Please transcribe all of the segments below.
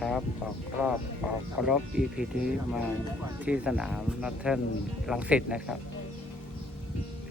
ครับออกรอบออกเคารพ EP นี้มาที่สนามนัทเทิลลังสิตนะครับ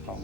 ของ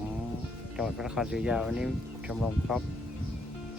จังหวัดพระนครศรีอยุธยาวันนี้ชมรมกอล์ฟ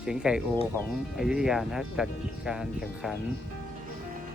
สิงไก่อูของอยุธยานะจัดการแข่งขัน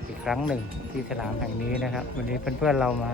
อีกครั้งหนึ่งที่สนามแห่งนี้นะครับ วันนี้เพื่อนๆเรามา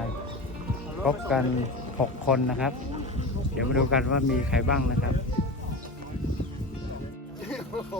พบกัน 6 คนนะครับ เดี๋ยวมาดูกันว่ามีใครบ้างนะครับ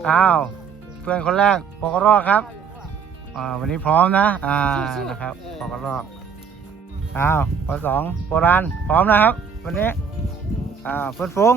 อ้าว เพื่อนคนแรกปกรอครับ อ่าวันนี้พร้อมนะ อ่านะครับปกรอกอ้าวปสองโบราณพร้อมนะครับ วันนี้อ่าเพื่อนฟุ้ง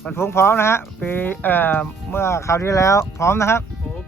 เพื่อนฟุ้งพร้อมนะฮะปีเอ่อเมื่อคราวที่แล้วพร้อมนะครับผม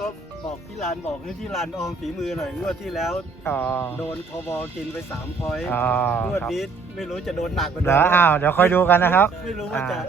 ก็บอกพี่ลานบอกให้พี่ลานอองฝีมือหน่อยงวดที่แล้วอ๋อ โดนทบกินไปสามพอยต์อ๋องวดครับนี้ไม่รู้จะโดนหนักกว่าเดี๋ยวมอ้าวเดี๋ยวคอยดูกันนะครับ ไม่รู้ว่าจะอ่า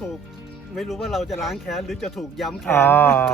ถูก ไม่รู้ว่าเราจะล้างแค้นหรือจะถูกย้ำแค้อ๋อ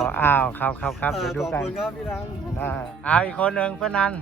นอ้าวครับครับครับเอเดี๋อยวดูขอบกันคุณครับพี่ลานได้อ้าวอีกคนหนึ่งเพื่อนนัน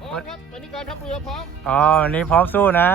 พร้อมครับวันนี้การทัพเรือพร้อม อ๋อวันนี้พร้อมสู้นะ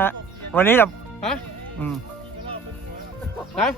วันนี้แบบฮะ อืมนะ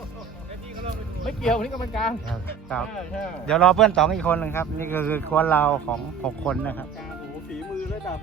ไม่เกี่ยววันนี้กรรมการครับครับ ใช่ใช่เดี๋ยวรอเพื่อนสองอีกคนหนึ่งครับ นี่ก็คือควนเราของหกคนนะครับ การโอ้โหฝีมือระดับ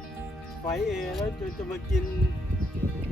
ไฟเอแล้วจะจะมากิน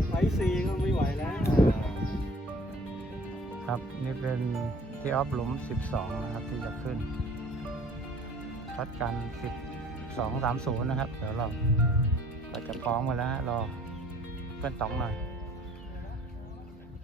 ไฟซีก็ไม่ไหวแล้ว ครับนี่เป็นที่ออฟหลุม 12 นะครับที่จะขึ้นชัดกัน 12 30 นะครับ เดี๋ยวเราก็จะพร้อมกันแล้วฮะรอเพื่อนตองหน่อย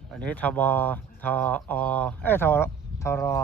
วันนี้ทบทอเอ้ยททรตรอ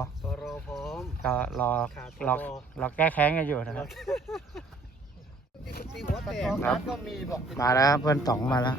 พร้อมก็รอขาดทรอบรอแก้แค้นกันอยู่นะครับครับก็มีบอกมาแล้วครับเพื่อนตองมาแล้ว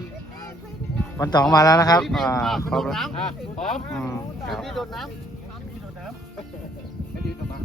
เพื่อนตองมาแล้วนะครับอ่าครบแล้วอะพร้อมอืมครับ พี่โดนน้ำพี่โดนน้ำให้ดีกลับมา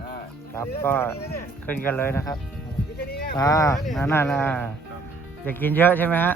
ได้ครับก็ขึ้นกันเลยนะครับอ่านั่นน่ะนะจะกินเยอะใช่ไหมฮะ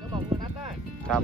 ก็บอกว่านัดได้ครับ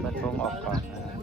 เปิดทงออกก่อนนะฮะ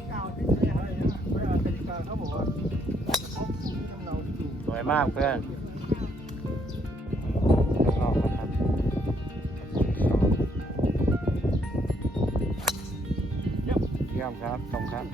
สวยมากเพื่อน ยี่ยมครับตรงครับ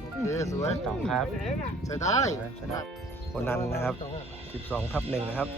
โอเคสวยตรงครับ ใช้ได้ใช่ได้คนนั้นนะครับ 12ทับหนึ่งนะครับ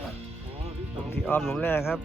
หลุมที่ออฟหลุมแรกครับ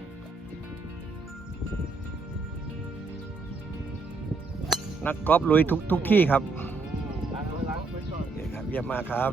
นักกอล์ฟลุยทุกทุกที่ครับนี่ครับเยี่ยมมากครับ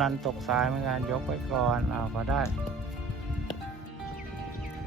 รันตกซ้ายเหมือนกันยกไว้ก่อนเอาก็ได้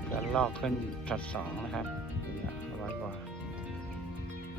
ก็ลอกขึ้นช็อตสองนะครับเนี่ยร้อยกว่า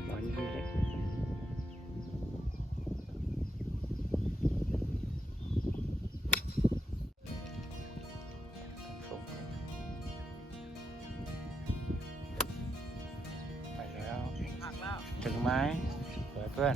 ร้อยนิดๆสูงไปแล้วถึงไหมเพื่อน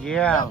เยี่ยม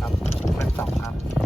ครับเพื่อนสองครับ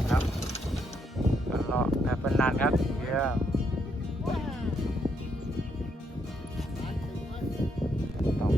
ดเลาะไปก่อนครับนัดเลาะแต่เป็นนานครับเยี่ยมต้อง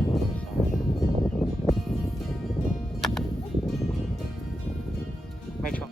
ไม่ชอบ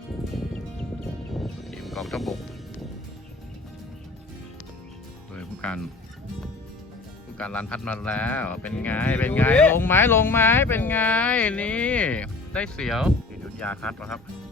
ทีมกองทัพบกโดยผู้การผู้การลานพัดมาแล้ว เป็นไง เป็นไง ลงไม้ลงไม้เป็นไง นี่ ได้เสียวนี่ยุทธยาคัดนะครับยู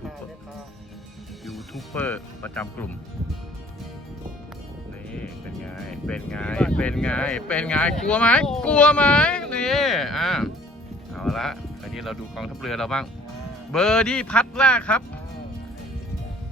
ทูบเบอร์ยูทูบเบอร์ประจำกลุ่ม นี่ เป็นไง เป็นไง เป็นไง เป็นไง กลัวไหม กลัวไหมนี่ อ่าเอาละอันนี้เราดูกองทัพเรือเราบ้าง เบอร์ดี้พัดแรกครับ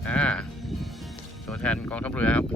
อ่า ตัวแทนกองทัพเรือครับ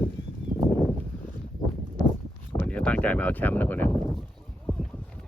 วันนี้ตั้งใจมาเอาแชมป์นะคนเนี้ย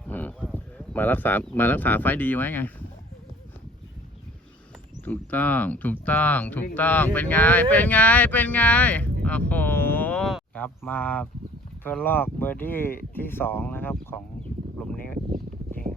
อืมมารักษา มารักษาไฟล์ดีไว้ไง ถูกต้องถูกต้องถูกต้องเป็นไงเป็นไงเป็นไงโอ้โหครับมาเพื่อลอกเบอร์ดี้ที่สองนะครับของหลุมนี้เอง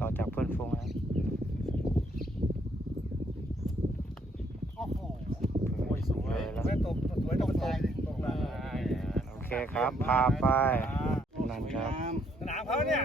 ต่อจากเพื่อนฟูงนะโอ้โหสวยเลยโอเคครับพาไปนั่นครับสนามเขาเนี่ย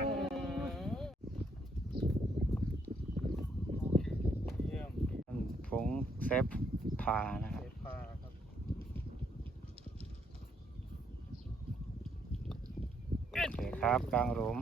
ฟพานะครับเสพาครับโอเคครับกลางหลุม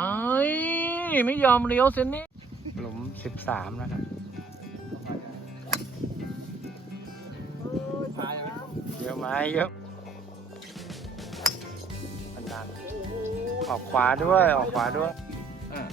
ไอ้ยไม่ยอมเลี้ยวเส้นนี้ หลุมสิบสามนะครับเยอะไหมเยอะมันดันออกขวาด้วยออกขวาด้วยเฮ้ย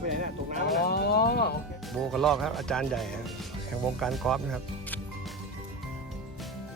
ไปไหนเนี่ยตกน้ำอ๋แล้วโบกระลอกครับ อาจารย์ใหญ่ครับแห่งวงการกอล์ฟนะครับ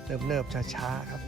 เนิบเนิบๆช้าๆครับ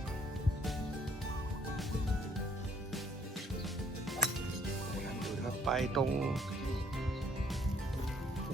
นะครับดูนะครับไปตรง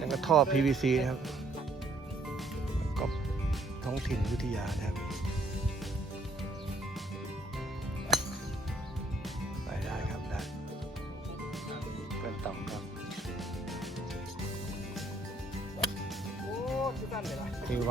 ยังกระท่อ PVC นะครับก็ท้องถิ่นอยุทธยานะครับ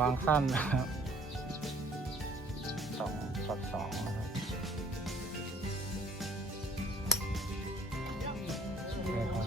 วางสั้นนะครับสองสอดสองนะครับโอเคครับ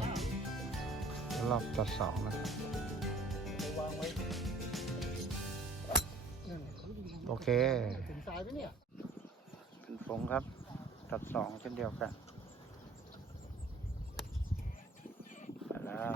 แล้วรอบตัดสองนะครับวางไว้โอเค ถึงสายไหมเนี่ย เป็นฟงครับตัดสองเช่นเดียวกันไปแล้ว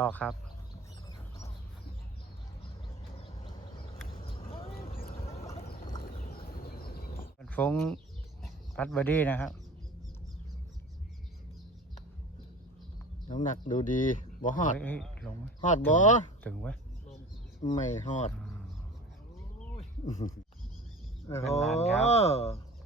เป็นลอกครับเป็นฟงพัดบอดี้นะครับ น้ำหนักดูดีบ่ฮอดเฮ้ยเฮ้ยลงไหมฮอดบ่ถึงไหมไม่ฮอดอืมโอ้เป็นโหล้านครับ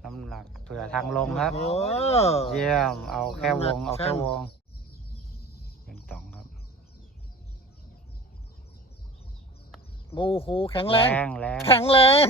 น้ำหนักเผื่อทางลงครับโอ้เยี่ยม เอาแค่วงน้ำหนักเอาแค่ช่างวง เป็นตองครับ โอ้โหแข็งแรงงแรงแข็งแรง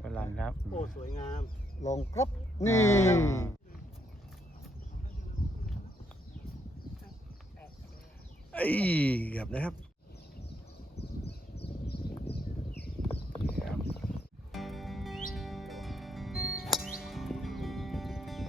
เป็นลันครับโอ้สวยงาม ลงครบนี่เอ้ยเกือบนะครับ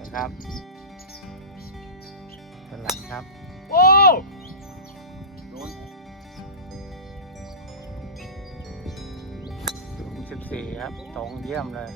นะครับเป็นลันครับ โอ้ 64 ครับตรงเยี่ยมเลย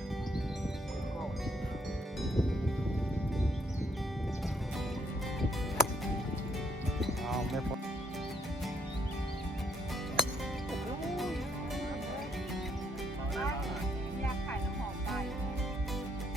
เอาไม่พอ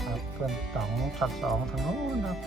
ครับเพื่อนสองขัดสองทางโน้นครับ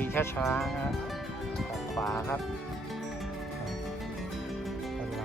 ตีช้าๆนะครับออกขวาครับเป็นไร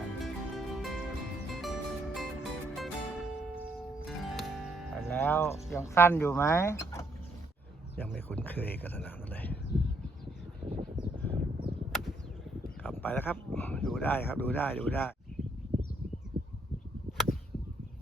ไปแล้วยังสั้นอยู่ไหม ยังไม่คุ้นเคยกับสนามอะไรกลับไปแล้วครับ ดูได้ครับดูได้ดูได้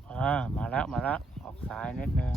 อ่ามาแล้วมาแล้วออกซ้ายนิดนึง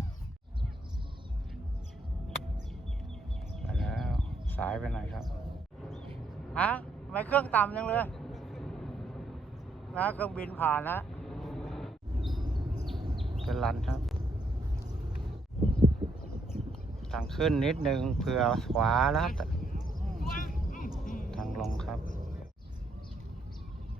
ซ้ายไปไหนอยครับฮะทำไม่เครื่องต่ำจังเลยนะเครื่องบินผ่านนะเป็นรันครับทางขึ้นนิดนึงเผื่อขวาแล้วแต่ทางลงครับ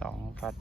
ต้องพัด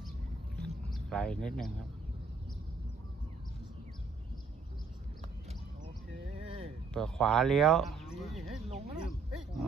ไกลนิดนึงครับโอเคเปิดขวาเลี้ยว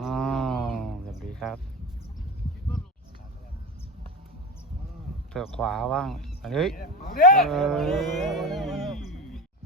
อ๋อสวัสดีครับเปิดขวาว่างอันนี้เออ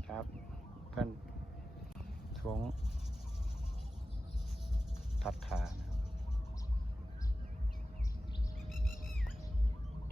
ครับเพื่อนทวงตัดขานะครับ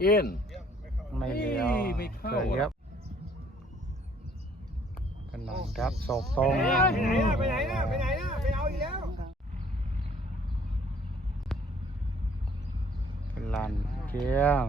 อินไม่เลี้ยวไม่เข้าเปิดเลี้ยวไปกันหน่อยครับโศกตรงไปไหนนะไปไหนนะไปไหนนะ เอาอีกแล้วเป็นลันเยี่ยม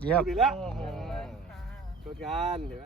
เยี่ยมดีแล้วชดกันเห็นไหม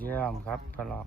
เยี่ยมครับตลอด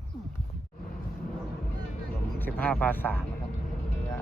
หลุมสิบห้าพาสามนะครับระยะ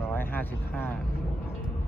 ร้อยห้าสิบห้า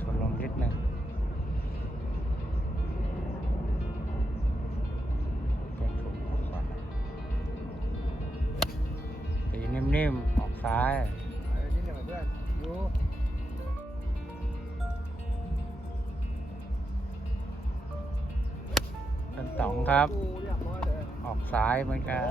ทนลมนิดหนึ่ง นิ่มๆออกซ้ายนี่หน่อยเพื่อนดูเป็นสองครับ ดูเรียบร้อยเลยออกซ้ายเหมือนกัน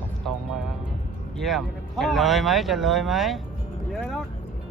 ออกตรงมาครับเยี่ยม จะเลยไหมจะเลยไหม เยอะแล้ว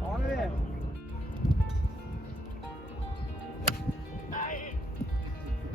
อ๋อเลย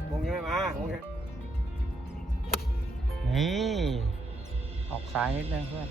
วงยังไงมาวงยัง นี่ ออกซ้ายนิดนึงเพื่อน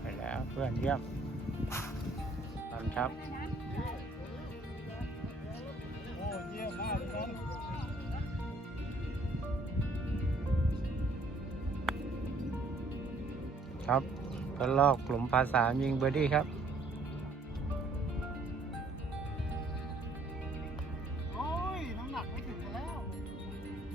ไปแล้วเพื่อนเยี่ยมตอนครับโอ้เยี่ยมมากเลยครับครับก็ลอกกลุ่มภาษามยิงเบอร์ดี้ครับ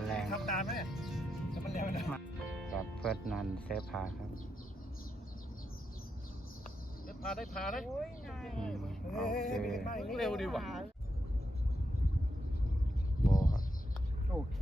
มาแรงทำตามไหมเนี่ยจะมันเร็วนะกับเพื่อนนันเซฟพาครับได้พาได้พาได้อืมโอเคเร็วดีว่ะโบครับโอเค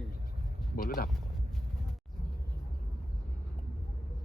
บนระดับ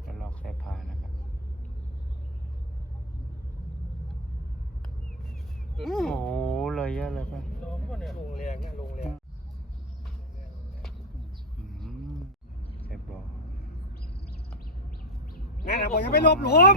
ก็ลอกเซฟพานะครับโอ้โหเลยเยอะเลยเพื่อนลงแรงเนี่ยลงแรง อืมเซฟโบ นั่นนะ บอกยังไม่ลบหลวม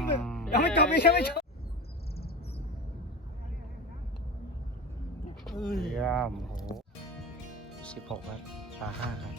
ยังไม่จบไม่ใช่ไม่จบเยี่ยมโหสิบหกครับปลาห้าครับ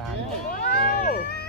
นานๆ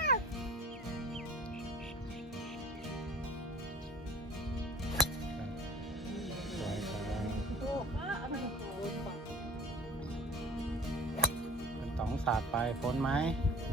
สาดไปพ้นไหม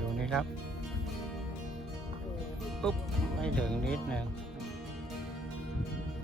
ดูนี่ครับปุ๊บไม่ถึงนิดนึง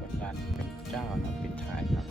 กดดันเป็นเจ้านะปิดท้ายครับ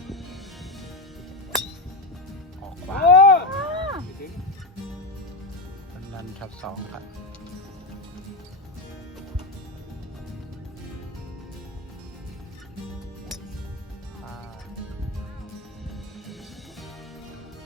ออกขวากดดันทับสองครับอ่า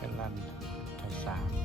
กดดันทับสาม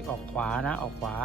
เอ้ยออกขวานะออกขวา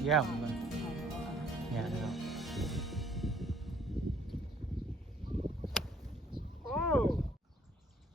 เยี่ยมเลยเนี่ยนะครับ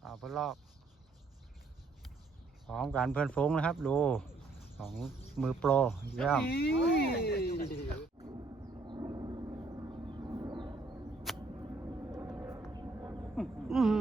เอาเพื่อนลอกพร้อมกันเพื่อนฟุ้งนะครับ ดู ของมือโปรเยี่ยมดู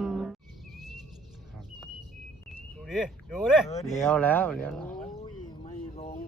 ดิดูดิเลี้ยวแล้วเลี้ยวแล้วโอ้ยไม่ลง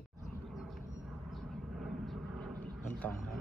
มันต่องครับ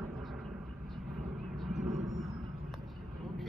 โอเค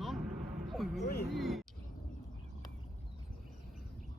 ลงโอ้ย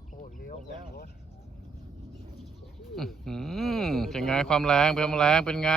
โอ้เลี้ยวแล้วอืมเป็นไงความแรงเป็นแรงเป็นไง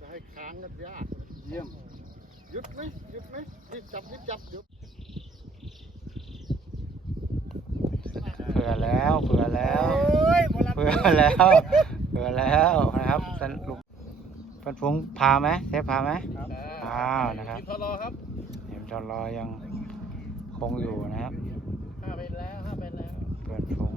จะให้ค้างกันยากเยี่ยมหยุดไหมหยุดไหมรีบจับรีบจับเดี๋ยว เผื่อแล้วเผื่อแล้ว โอ้ยหมดละ เผื่อแล้วเผื่อแล้วนะครับสรุปเพื่อนฟุ้งพาไหมเทปพาไหมอ้าวนะครับทีมทรอครับเห็นจอรอยังคงอยู่นะครับห้าไปแล้วห้าไปแล้วเพื่อนฟุ้ง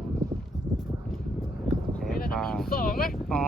เซฟพาสองไหมอ๋อ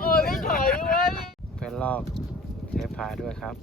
โอ้ยไม่ถอยเว้ยเป็นลอกเทพาด้วยครับ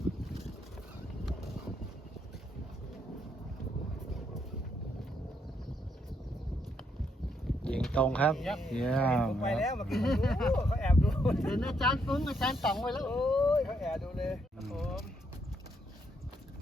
ตรงครับ เยี่ยมไปคแล้รับวเมื่อกี้ผมดูเขาแอบดูเห็นอาจารย์ฟุ้งอาจารย์ต่องไปแล้ว โอ้ยเขาแอบดูเลยครับผม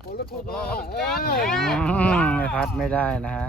โอ้แล้วพูดว่าอืมไม่พัดไม่ได้นะฮะ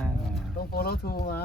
ต้องโฟล์ทูมา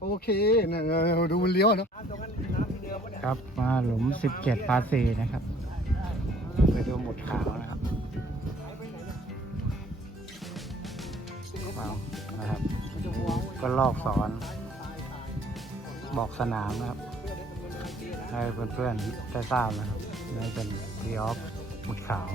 โอเคเนี่ยดูมันเลี้ยวเนาะน้ำตรงนั้นน้ำที่เดิมปะเนี่ยครับ มาหลุม 17พาสีนะครับ ไปดูหมุดขาวนะ ครับว้าวนะครับ ก็ลอกสอน บอกสนามนะครับให้เพื่อนๆได้ทราบนะครับนี่เป็นทีออฟหมุดขาว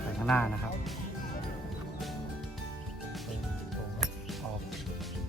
ใส่ข้างหน้านะครับเป็นผมออก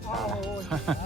ปลาโอ้ย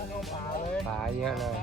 โน่ป่าเลยปลาเยอะเลย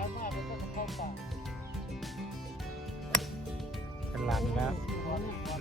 เป็นลันครับ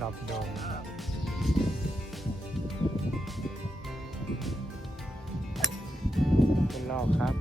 รอบโดงนะครับ ครับ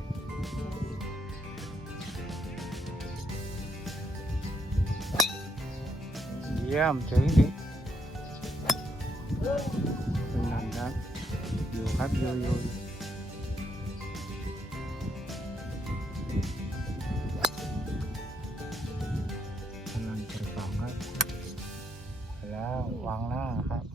เยี่ยมถึงถึง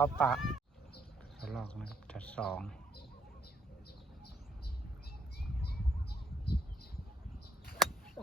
เข้าปะกระลอกนะจัดสองกระ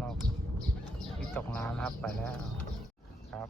ลอกที่ตกน้ำนะครับไปแล้วครับ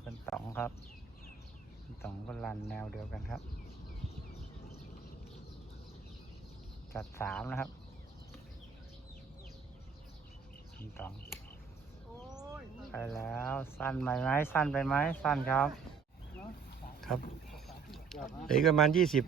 เป็นตองครับเป็นตองก็รันแนวเดียวกันครับ จัดสามนะครับเป็นตองไปแล้วสั้นไปไหมสั้นไปไหมสั้นครับ ครับเหลืออกประมาณยี่สิบ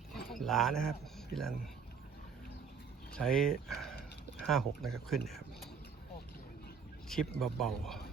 หลานะครับพี่รันใช้ห้าหกนะครับขึ้นนะครับ ชิปเบาๆ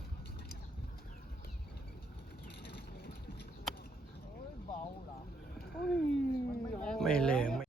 ไม่แรงไม่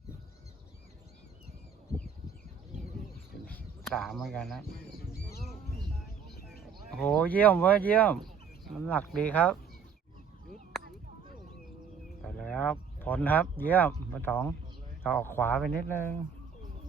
สามเหมือนกันนะโหเยี่ยมเว้ยเยี่ยมน้ำหนักดีครับไปแล้วผลครับ เยี่ยมมาสองเราออกขวาไปนิดนึง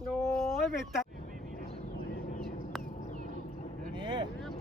โอ้ยไม่แตะดูนี่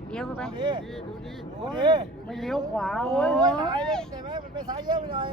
เลี้ยวเข้าไปดูนี่ดูนี่ดูนี่ไม่เลี้ยวขวาโอ้ยตายเลยแต่ไหมมันไปซ้ายเยอะไปหน่อย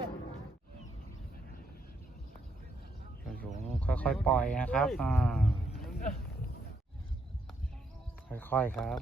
สูงค่อยๆปล่อยนะครับอ่า ค่อยๆครับ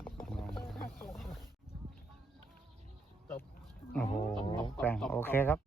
โอ้โหแบ่งโอเคครับ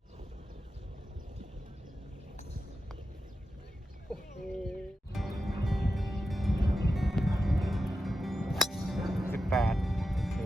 สิบแปดโอเค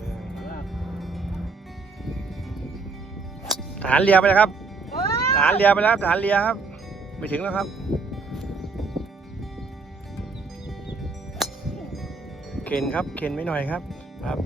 ฐานเรียไปแล้วครับฐานเรียไปแล้วฐานเรียครับ ไม่ถึงแล้วครับ เข็นครับ เข็นไว้หน่อยครับ ครับ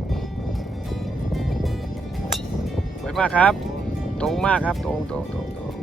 สวยมากครับ ตรงมากครับ ตรงตรงตรงตรง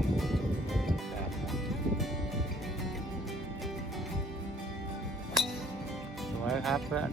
สวยครับเพื่อน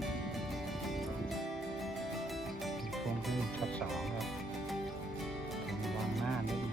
คงขึ้นช็อตสองครับวางหน้านิดนึง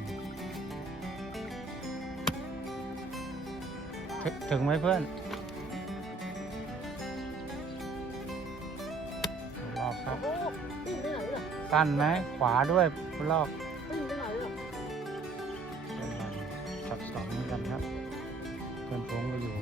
ถึงถึงไหมเพื่อน สั้นไหมขวาด้วยลอกเป็นไรช็อตสองเหมือนกันครับ เพื่อนพงก็อยู่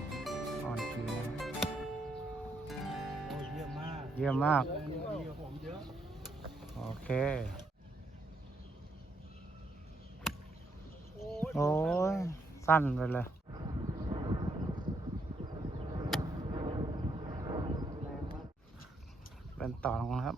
ออนคิวนะครับโอ้ยเยี่ยมมากเยี่ยมมากดีกว่าผมเยอะโอเค โอ้ย สั้นไปเลยเป็นต่อนะครับ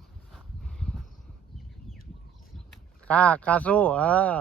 กล้ากล้าสู้เออ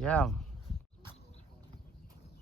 เยี่ยม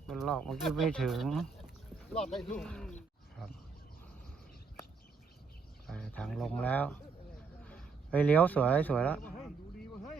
บนหลอกเมื่อกี้ไม่ถึงรอดได้ลูกครับไปทางลงแล้วไปเลี้ยวสวยสวยแล้วดูดีว่ะเฮ้ย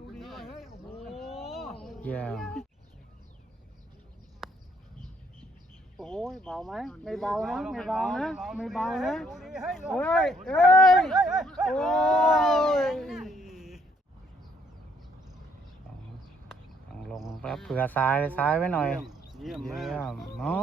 ดูดีว่ะเฮ้ยโอ้โหเยี่ยมโอ้ยเบาไหมไม่เบานะไม่เบานะไม่เบานะเฮ้ยเฮ้ยโอ้ย ทา งลงแล้วเผื่อซ้ายซ้ายไว้หน่อย เยี่ยมเยี่มายกมอ๋อ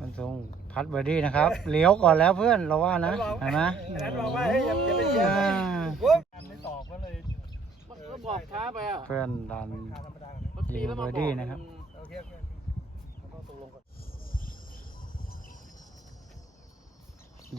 มันทรงพัดเบอร์ดี้นะครับ เลี้ยวก่อนแล้วเพื่อนเราว่านะเห็นไหมนั้นบอกว่าเฮ้ยอย่าอย่าไปเสียอ่าไม่ตอบก็เลยมันก็บอกช้าไปอะเพื่อนดันธรรมดายิงเบอร์ดี้นะครับ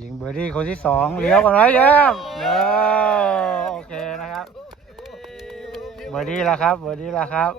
ยิงเบอร์ดี้คนที่สองเลี้ยวก่อนไว้เยี่ยมเออโอเคนะครับ เบอร์ดี้แล้วครับ เบอร์ดี้แล้วครับ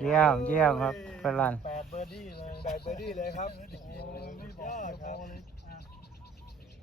เยี่ยมเยี่ยมครับเพื่อนรันแปดเบอร์ดี้เลยแปดเบอร์ดี้เลยครับโอ้ไม่ยอดครับ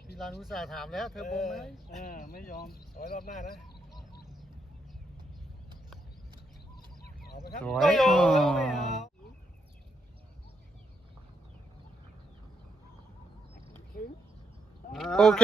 พี่ลานุสาถามแล้วเธอโบไหมเออไม่ยอมเอาไว้รอบหน้านะเอาไหมครับสวย ไม่เอา อืม ไม่เอา โอเค